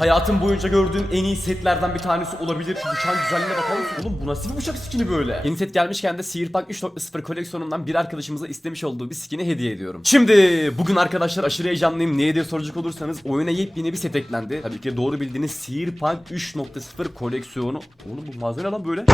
Hayatım boyunca gördüğüm en iyi setlerden bir tanesi olabilir. Şu bıçağın güzelliğine bakar mısın? Oğlum bu nasıl bir bıçak skini böyle? Yeni set gelmişken de Sihirpak 3.0 koleksiyonundan bir arkadaşımıza istemiş olduğu bir skini hediye ediyorum. Şimdi bugün arkadaşlar aşırı heyecanlıyım. Niye diye soracak olursanız oyuna yepyeni bir set eklendi. Tabii ki doğru bildiğiniz Sihirpak 3.0 koleksiyonu. Oğlum bu malzeme lan böyle.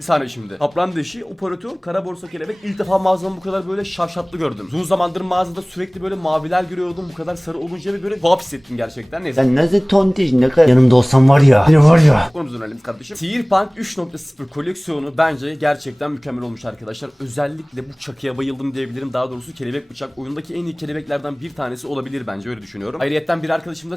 Bir saniye şimdi. Kaplan deşi, operatör, kara borsa kelebek. İlk defa mağazamı bu kadar böyle şavşatlı gördüm. Uzun zamandır mağazada sürekli böyle maviler görüyordum. Bu kadar sarı olunca bir böyle tuhaf hissettim gerçekten. Neyse. Sen nasıl tontiş ne kadar yanımda olsan var ya. Ne var ya. Konumuza dönelim kardeşim. Cyberpunk 3.0 koleksiyonu bence gerçekten mükemmel olmuş arkadaşlar. Özellikle bu çakıya bayıldım diyebilirim. Daha doğrusu kelebek bıçak oyundaki en iyi kelebeklerden bir tanesi olabilir bence öyle düşünüyorum. Ayrıyeten bir arkadaşım da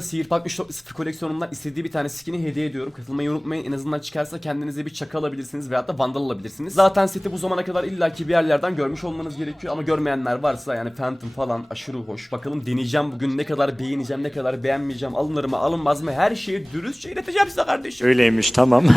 Cyberpunk 3.0 koleksiyonundan istediği bir tane skin'i hediye ediyorum. Katılmayı unutmayın. En azından çıkarsa kendinize bir çakı alabilirsiniz veyahut da vandal alabilirsiniz. Zaten seti bu zamana kadar illaki bir yerlerden görmüş olmanız gerekiyor ama görmeyenler varsa yani Phantom falan aşırı hoş. Bakalım deneyeceğim bugün ne kadar beğeneceğim ne kadar beğenmeyeceğim alınır mı alınmaz mı her şeyi dürüstçe ileteceğim size kardeşim. Öyleymiş tamam.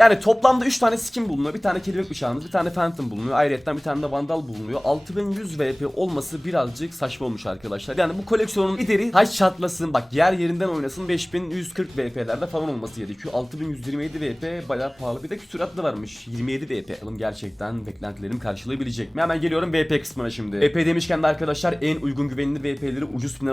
Yani toplamda 3 tane skin bulunuyor. Bir tane kelebek bıçağımız, bir tane phantom bulunuyor. Ayrıca bir tane de vandal bulunuyor. 6100 VP olması birazcık saçma olmuş arkadaşlar. Yani bu koleksiyonun ederi taş çatlasın. Bak yer yerinden oynasın 5140 VP'lerde falan olması gerekiyor. 6127 VP bayağı pahalı. Bir de küsurat da varmış. 27 VP. Bakalım gerçekten beklentilerim karşılayabilecek mi? Hemen geliyorum VP kısmına şimdi. VP demişken de arkadaşlar en uygun güvenilir VP'leri ucuz pinden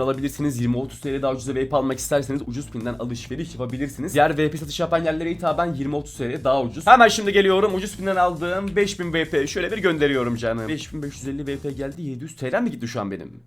alabilirsiniz. 20-30 TL daha ucuza VP almak isterseniz ucuz pinden alışveriş yapabilirsiniz. Diğer VP satış yapan yerlere hitaben 20-30 TL daha ucuz. Hemen şimdi geliyorum ucuz pinden aldığım 5000 VP şöyle bir gönderiyorum canım. 5550 VP geldi 700 TL mi gitti şu an benim?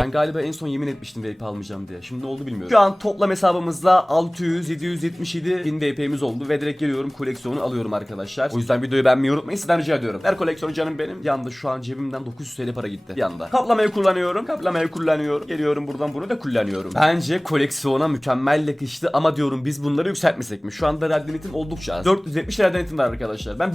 Ben galiba en son yemin etmiştim VP almayacağım diye. Şimdi ne oldu bilmiyorum. Şu an toplam hesabımızda 600 777 bin VP'miz oldu ve direkt geliyorum koleksiyonu alıyorum arkadaşlar. O yüzden videoyu beğenmeyi unutmayın. Sizden rica ediyorum. Her koleksiyonu canım benim. Bir anda şu an cebimden 900 TL para gitti. Bir anda. Kaplamayı kullanıyorum. Kaplamayı kullanıyorum. Geliyorum buradan bunu da kullanıyorum. Bence koleksiyona mükemmel yakıştı ama diyorum biz bunları yükseltmesek mi? Şu anda Radyanit'im oldukça az. 470 Radyanit'im var arkadaşlar. Ben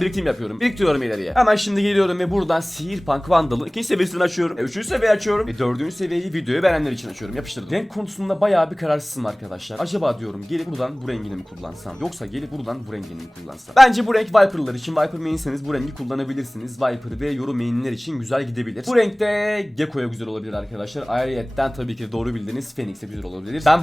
birikim yapıyorum. Biriktiriyorum ileriye. Hemen şimdi geliyorum ve buradan Sihirpunk Vandal'ın ikinci seviyesini açıyorum. E, üçüncü seviye açıyorum. Ve dördüncü seviyeyi videoyu beğenenler için açıyorum. Yapıştırdım. Renk konusunda bayağı bir kararsızım arkadaşlar. Acaba diyorum gelip buradan bu rengini mi kullansam? Yoksa gelip buradan bu rengini mi kullansam? Bence bu renk Viper'lar için. Viper mainseniz bu rengi kullanabilirsiniz. Viper ve Yoru mainler için güzel gidebilir. Bu renkte Gekko'ya güzel olabilir arkadaşlar. Ayrıyetten tabii ki doğru bildiğiniz Phoenix'e güzel olabilir. Ben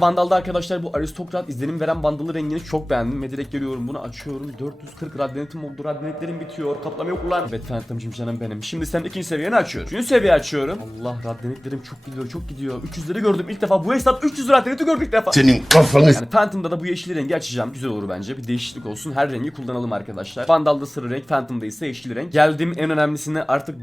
Vandal'da arkadaşlar bu aristokrat izlenim veren Vandal'ı rengini çok beğendim. Ve direkt geliyorum bunu açıyorum. 440 radyanetim oldu. Radyanetlerim bitiyor. Kaplamayı kullan. Evet Phantom'cım canım benim. Şimdi sen ikinci seviyeni açıyorum. Üçüncü seviye açıyorum. Allah radyanetlerim çok gidiyor çok gidiyor. 300'leri gördüm ilk defa. Bu hesap 300 radyaneti gördük ilk defa. Senin kafanı Yani Phantom'da da bu yeşil rengi açacağım. Güzel olur bence. Bir değişiklik olsun. Her rengi kullanalım arkadaşlar. Vandal'da sarı renk, Phantom'da ise yeşil renk. Geldim en önemlisine artık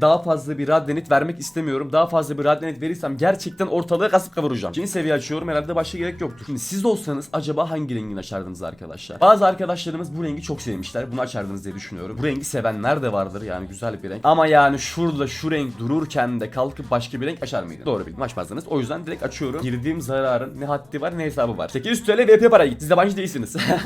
daha fazla bir radyanit vermek istemiyorum. Daha fazla bir radyanit verirsem gerçekten ortalığı kasıp kavuracağım. İkinci seviye açıyorum. Herhalde başka gerek yoktur. Şimdi siz olsanız acaba hangi rengini açardınız arkadaşlar? Bazı arkadaşlarımız bu rengi çok sevmişler. Bunu açardınız diye düşünüyorum. Bu rengi sevenler de vardır. Yani güzel bir renk. Ama yani şurada şu renk dururken de kalkıp başka bir renk açar mıydın? Doğru bildim. Açmazdınız. O yüzden direkt açıyorum. Girdiğim zararın ne haddi var ne hesabı var. 800 TL VP para gitti. Siz yabancı değilsiniz.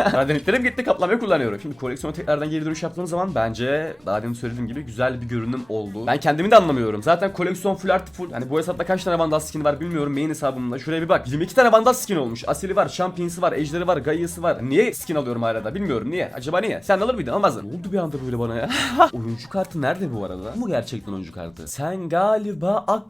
Radyanitlerim gitti kaplamayı kullanıyorum. Şimdi koleksiyona tekrardan geri dönüş yaptığım zaman bence daha demin söylediğim gibi güzel bir görünüm oldu. Ben kendimi de anlamıyorum. Zaten koleksiyon full artı full. Hani bu hesapta kaç tane Vandal skin var bilmiyorum main hesabımda. Şuraya bir bak. 22 tane Vandal skin olmuş. Asili var, Champions'ı var, Ejder'i var, Gaia'sı var. Niye skin alıyorum hala da bilmiyorum niye. Acaba niye? Sen alır mıydın? Almazdın. Ne oldu bir anda böyle bana ya? oyuncu kartı nerede bu arada? Bu gerçekten oyuncu kartı. Sen galiba ak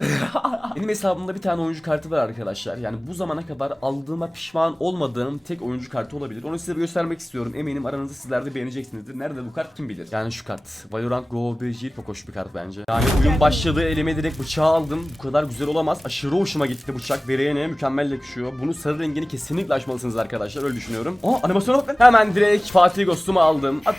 benim hesabımda bir tane oyuncu kartı var arkadaşlar. Yani bu zamana kadar aldığıma pişman olmadığım tek oyuncu kartı olabilir. Onu size bir göstermek istiyorum. Eminim aranızda sizler de beğeneceksinizdir. Nerede bu kart kim bilir? Yani şu kart. Valorant Go BG çok hoş bir kart bence. Yani oyun başladı elime direkt bıçağı aldım. Bu kadar güzel olamaz. Aşırı hoşuma gitti bıçak. Vereyene mükemmel yakışıyor. Bunu sarı rengini kesinlikle açmalısınız arkadaşlar. Öyle düşünüyorum. Aa animasyona bak lan. Hemen direkt Fatih Ghost'umu aldım. At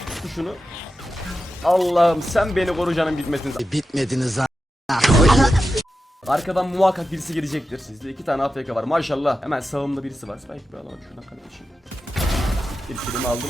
şunu. Allah'ım sen beni koru canım bitmesin. bitmediniz ha. Arkadan muhakkak birisi gelecektir. Sizde iki tane AFK var maşallah. Hemen sağımda birisi var. Spike bir alalım şuradan kardeşim. Bir kilimi aldım.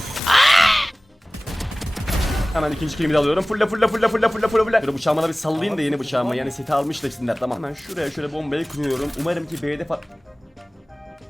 Hemen ikinci kilimi de alıyorum. Fulla fulla fulla fulla fulla fulla fulla. Şöyle bıçağıma da bir sallayayım da yeni bıçağıma. Yani seti almış da içinden. Tamam. Hemen şuraya şöyle bombayı kuruyorum. Umarım ki B'de fa...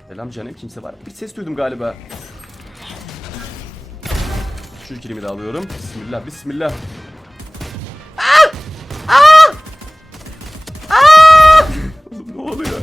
Selam canım kimse var. Bir ses duydum galiba. Şu kilimi de alıyorum. Bismillah bismillah. Oluyor?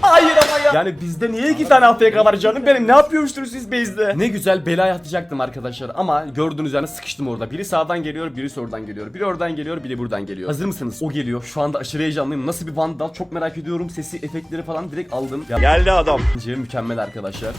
Hayır ama ya. Yani bizde niye iki tane AFK var canım benim? Ne yapıyorsunuz siz base'de? Ne güzel bela atacaktım arkadaşlar ama gördüğünüz yani sıkıştım orada. Biri sağdan geliyor, biri oradan geliyor. Biri oradan geliyor, biri buradan geliyor. Hazır mısınız? O geliyor. Şu anda aşırı heyecanlıyım. Nasıl bir vandal çok merak ediyorum. Sesi, efektleri falan direkt aldım. Ya, Geldi adam. mükemmel arkadaşlar.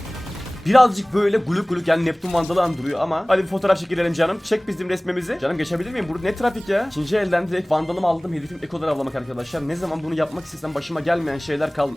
Birazcık böyle gluk gluk yani Neptun vandalı andırıyor ama hadi bir fotoğraf çekilelim canım. Çek bizim resmimizi. Canım geçebilir miyim? Burada ne trafik ya? İkinci elden direkt vandalımı aldım. Hedefim ekolar avlamak arkadaşlar. Ne zaman bunu yapmak istesem başıma gelmeyen şeyler kal...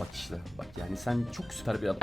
Bak işte bak yani sen çok süper bir adam.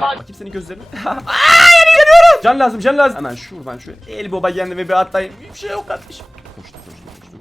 Bakayım senin gözlerini. Can lazım can lazım. Hemen şuradan şöyle el baba kendime bir atlayayım. Bir şey yok kardeşim. Koştu koştu koştu.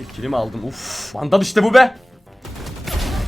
İlk kilimi aldım. Uf. Vandal işte bu be.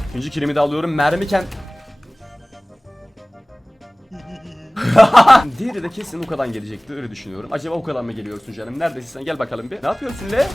İkinci kilimi de alıyorum. Mermi kend... Diğeri de kesin Uka'dan gelecekti öyle düşünüyorum. Acaba Uka'dan mı geliyorsun canım? Neredesin sen? Gel bakalım bir. Ne yapıyorsun le?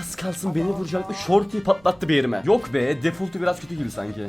Az kalsın beni vuracaktı. Shorty'yi patlattı bir yerime. Yok be, default'u biraz kötü gibi sanki.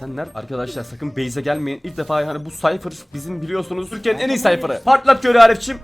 Sen nerede? Arkadaşlar sakın base'e gelmeyin. İlk defa yani bu Cypher bizim biliyorsunuz Türkiye'nin en iyi Cypher'ı. Patlat göre Arifçim.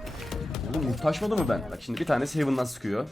Oğlum muhtaçmadı mı ben? Bak şimdi bir tanesi Heaven'dan sıkıyor.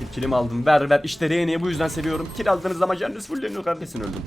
Bir kilim aldım. Ver ver. İşte Reyne'yi bu yüzden seviyorum. Kill aldığınız zaman canınız fulleniyor kardeşin öldüm.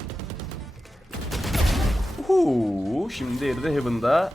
Uhu, şimdi yeri de Heaven'da.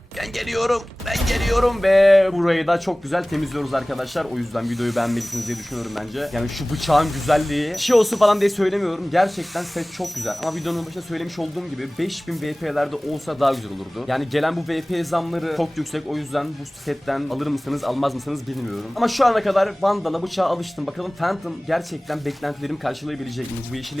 Ben geliyorum, ben geliyorum ve burayı da çok güzel temizliyoruz arkadaşlar. O yüzden videoyu beğenmelisiniz diye düşünüyorum bence. Yani şu bıçağın güzelliği, şey olsun falan diye söylemiyorum. Gerçekten set çok güzel. Ama videonun başında söylemiş olduğum gibi 5000 VP'lerde olsa daha güzel olurdu. Yani gelen bu VP zamları çok yüksek. O yüzden bu setten alır mısınız, almaz mısınız bilmiyorum. Ama şu ana kadar Vandal'a bıçağa alıştım. Bakalım Phantom gerçekten beklentilerimi karşılayabilecek mi? Bu yeşil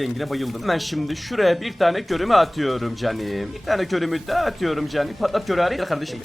engine bayıldım. Hemen şimdi şuraya bir tane körümü atıyorum canım. Bir tane körümü de atıyorum canım. Patlat körü arayı kardeşim.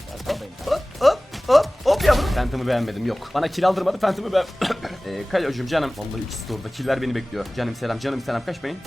Hop hop hop hop yavrum. Phantom'ı beğenmedim yok. Bana kill aldırmadı Phantom'ı ben. Eee Kayocuğum canım. Vallahi ikisi de orada. Killer beni bekliyor. Canım selam canım selam kaçmayın.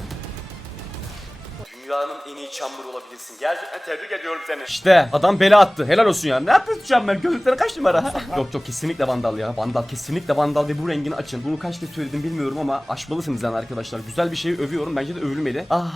Dünyanın en iyi çamur olabilirsin. Gerçekten tebrik ediyorum seni. İşte adam bela attı. Helal olsun ya. Ne yapıyorsun çamur? Gözlükleri kaç numara? yok yok kesinlikle vandal ya. Vandal kesinlikle vandal ve bu rengini açın. Bunu kaç kez söyledim bilmiyorum ama aşmalısınız yani arkadaşlar. Güzel bir şeyi övüyorum. Bence de övülmeli. Ah.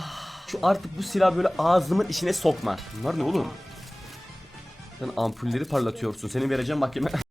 Şu artık bu silah böyle ağzımın içine sokma. Bunlar ne oğlum? Sen ampulleri parlatıyorsun. Senin vereceğim mahkeme.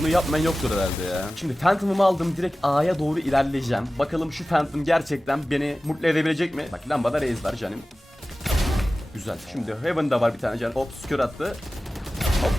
Bunu yapmayan yoktur herhalde ya. Şimdi Phantom'ımı aldım direkt A'ya doğru ilerleyeceğim. Bakalım şu Phantom gerçekten beni mutlu edebilecek mi? Bak lambada reis var canım. Güzel. Şimdi Heaven'da var bir tane canım. Hop skör attı.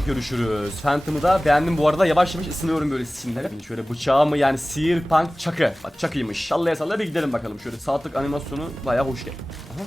Görüşürüz. Phantom'ı da beğendim bu arada. Yavaş yavaş ısınıyorum böyle sinirlere. Şimdi şöyle bıçağımı yani sihir punk çakı. Bak çakıymış. Sallaya sallaya bir gidelim bakalım. Şöyle sağ tık animasyonu bayağı hoş geldi. Aha.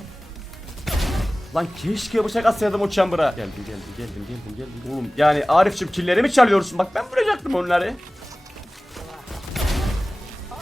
Lan keşke bıçak atsaydım o chamber'a. Geldim geldim geldim geldim geldim. Oğlum yani Arif'cim killerimi çalıyorsun. Bak ben vuracaktım onları.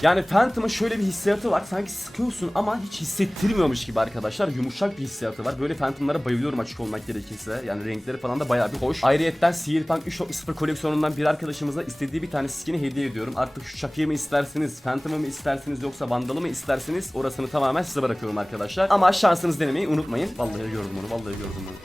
Yani Phantom'ın şöyle bir hissiyatı var. Sanki sıkıyorsun ama hiç hissettirmiyormuş gibi arkadaşlar. Yumuşak bir hissiyatı var. Böyle Phantom'lara bayılıyorum açık olmak gerekirse. Yani renkleri falan da bayağı bir hoş. Ayrıyetten Cyberpunk 3.0 koleksiyonundan bir arkadaşımıza istediği bir tane skin'i hediye ediyorum. Artık şu çakıyı mı istersiniz, Phantom'ı mı istersiniz yoksa Vandal'ı mı istersiniz? Orasını tamamen size bırakıyorum arkadaşlar. Ama şansınız denemeyi unutmayın. Vallahi gördüm onu, vallahi gördüm onu.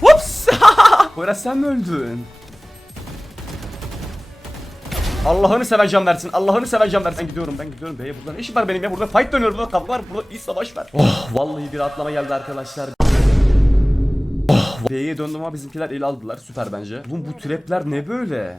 Whoops! Poyraz sen mi öldün? Allah'ını can versin. Allah'ını can versin. Ben gidiyorum ben gidiyorum. Beye burada ne işim var benim ya? Burada fight dönüyor. Burada kavga var. Burada iyi savaş var. Oh vallahi bir atlama geldi arkadaşlar. Oh B'ye döndüm ama bizimkiler el aldılar. Süper bence. Oğlum bu trapler ne böyle?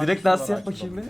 Direkt dans yap bakayım mı?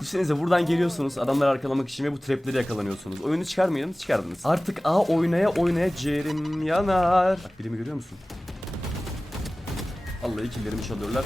Düşünsenize buradan geliyorsunuz adamları arkalamak için ve bu trapleri yakalanıyorsunuz. Oyunu çıkarmayın çıkardınız. Artık A oynaya oynaya ciğerim yanar. Bak birimi görüyor musun? Vallahi killerimi çalıyorlar.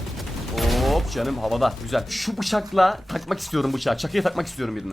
Hop canım havada. Güzel. Şu bıçakla takmak istiyorum bıçağı. Çakıya takmak istiyorum birini.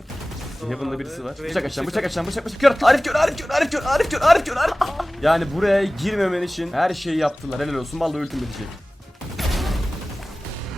Heaven'da birisi var. Bıçak açan, bıçak açan, bıçak bıçak. Kör. Arif kör, Arif kör, Arif kör, Arif kör, Arif kör, Arif. Yani buraya girmemen için her şeyi yaptılar. Helal olsun. Vallahi ultim bitecek.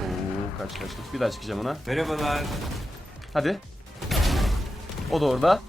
Oo kaç kaç kaç. Bir daha çıkacağım ona. Merhabalar. Hadi. O da orada.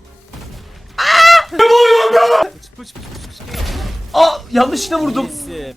Aa yanlışlıkla vurdum.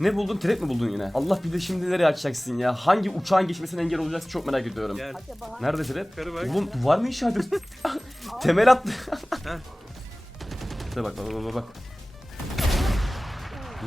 Ne buldun? Trap mi buldun yine? Allah bilir şimdi nereye açacaksın ya. Hangi uçağın geçmesine engel olacaksın çok merak ediyorum. Gel. Nerede trap? Yukarı bak. Oğlum duvar mı ediyorsun? Temel attı. Şuraya bak bak bak bak bak.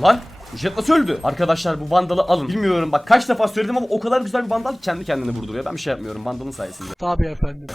Lan Jet nasıl öldü? Arkadaşlar bu vandalı alın. Bilmiyorum bak kaç defa söyledim ama o kadar güzel bir vandal ki kendi kendini vurduruyor. Ben bir şey yapmıyorum vandalın sayesinde. Tabii efendim.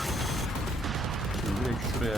Şimdi direkt şuraya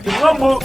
şöyle. Lan bu.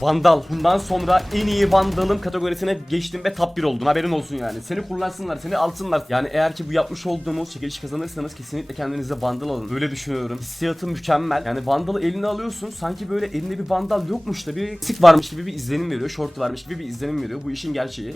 Vandal. Bundan sonra en iyi Vandal'ım kategorisine geçtim ve top 1 oldum. Haberin olsun yani. Seni kullansınlar, seni alsınlar. Yani eğer ki bu yapmış olduğumuz çekiliş kazanırsanız kesinlikle kendinize Vandal alın. Böyle düşünüyorum. Hissiyatı mükemmel. Yani Vandal'ı eline alıyorsun. Sanki böyle elinde bir Vandal yokmuş da bir sik varmış gibi bir izlenim veriyor. Short varmış gibi bir izlenim veriyor. Bu işin gerçeği.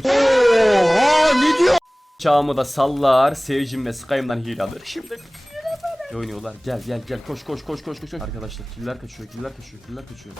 Çağımı da sallar. Sevcim ve Sky'ımdan hile alır. Şimdi oynuyorlar. Gel gel gel koş koş koş koş koş. Arkadaşlar killer kaçıyor, killer kaçıyor, killer kaçıyor.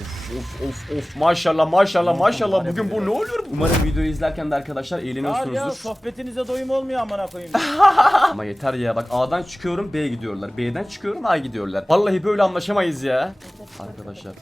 Of of of of maşallah maşallah maşallah bugün bu ne oluyor? Umarım videoyu izlerken de arkadaşlar Abi ya eğleniyorsunuzdur. sohbetinize doyum olmuyor amına koyayım. Ama yeter ya bak A'dan çıkıyorum B'ye gidiyorlar. B'den çıkıyorum A gidiyorlar. Vallahi böyle anlaşamayız ya. Arkadaşlar.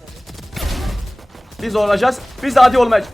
Biz olacağız. Biz adi olmayacağız.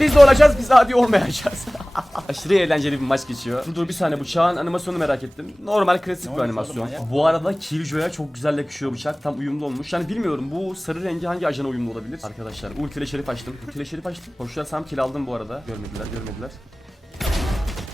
Biz de olacağız, biz adi olmayacağız. Aşırı eğlenceli bir maç geçiyor. Dur dur bir saniye bıçağın animasyonunu merak ettim. Normal klasik bir animasyon. Bu arada Killjoy'a çok güzel yakışıyor bıçak. Tam uyumlu olmuş. Yani bilmiyorum bu sarı rengi hangi ajana uyumlu olabilir? Arkadaşlar ultiyle şerif açtım. Ultiyle şerif açtım. Koşarsam kill aldım bu arada. Görmediler, görmediler.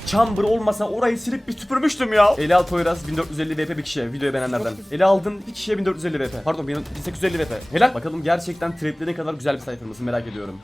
Chamber olmasa orayı silip bir süpürmüştüm ya. Eli al Poyraz 1450 VP bir kişiye videoyu beğenenlerden. Eli aldın bir kişiye 1450 VP. Pardon 1850 VP. Helal. Bakalım gerçekten trapleri ne kadar güzel bir sayfa mısın merak ediyorum.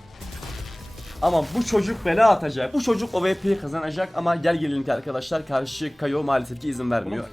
Ama bu çocuk bela atacak. Bu çocuk o VP'yi kazanacak ama gel gelelim ki arkadaşlar karşı Kayo maalesef ki izin vermiyor.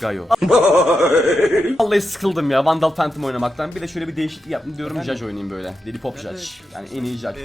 Gayo. Vallahi sıkıldım ya Vandal Phantom oynamaktan. Bir de şöyle bir değişiklik yaptım diyorum Judge oynayayım böyle. Deli Pop Judge. Yani en iyi Judge.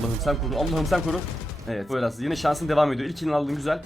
Allah'ım sen koru, Allah'ım sen koru. Evet, biraz yine şansın devam ediyor. İlkini aldın güzel.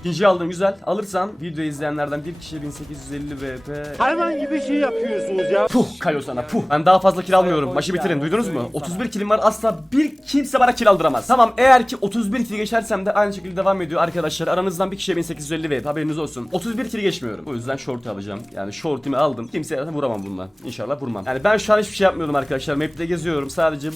İkinciyi aldın güzel. Alırsan video izleyenlerden bir kişiye 1850 VP. Hayvan gibi şey yapıyorsunuz ya. Puh Kayo sana puh. Ben daha fazla kill almıyorum. Maçı bitirin duydunuz mu? 31 killim var asla bir kimse bana kill aldıramaz. Tamam eğer ki 31 kill geçersem de aynı şekilde devam ediyor arkadaşlar. Aranızdan bir kişiye 1850 VP haberiniz olsun. 31 kill geçmiyorum. O yüzden short alacağım. Yani short'imi aldım. Kimseye zaten vuramam bundan. İnşallah vurmam. Yani ben şu an hiçbir şey yapmıyorum arkadaşlar. Map'te geziyorum. Sadece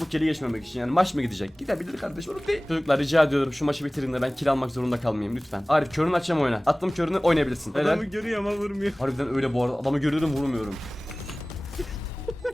bu kill'i geçmemek için. Yani maç mı gidecek? Gidebilir kardeş olur değil. Çocuklar rica ediyorum şu maçı bitirin de ben kill almak zorunda kalmayayım lütfen. Arif körünü açacağım oyna. Attım körünü oynayabilirsin. Helal. Adamı görüyor ama vurmuyor. Harbiden öyle bu arada. Adamı görüyorum vurmuyorum.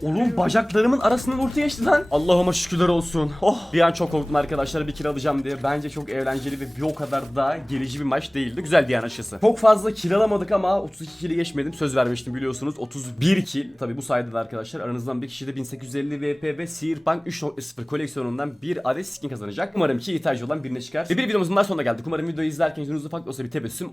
Oğlum bacaklarımın arasından ulti geçti lan. Allah'ıma şükürler olsun. Oh bir an çok korktum arkadaşlar bir kill alacağım diye. Bence çok eğlenceli ve bir o kadar da gerici bir maç değildi. Güzel bir açısı. Çok fazla kill alamadık ama 32 kill'i geçmedim. Söz vermiştim biliyorsunuz. 31 kill. Tabi bu sayede de arkadaşlar aranızdan bir kişi de 1850 VP ve Searpunk 3.0 koleksiyonundan bir adet skin kazanacak. Umarım ki ihtiyacı olan birine çıkar. Ve bir videomuzun daha sonuna geldik. Umarım videoyu izlerken yüzünüzde da olsa bir tebessüm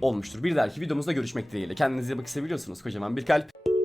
olmuştur. Bir dahaki videomuzda görüşmek dileğiyle. Kendinize iyi bakın seviyorsunuz. Kocaman bir kalp.